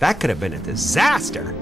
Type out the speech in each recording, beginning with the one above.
That could have been a disaster.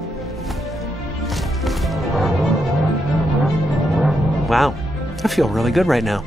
Wow, I feel really good right now.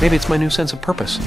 Maybe it's my new sense of purpose.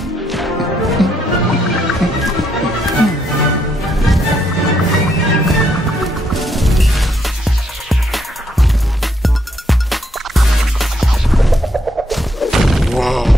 Whoa.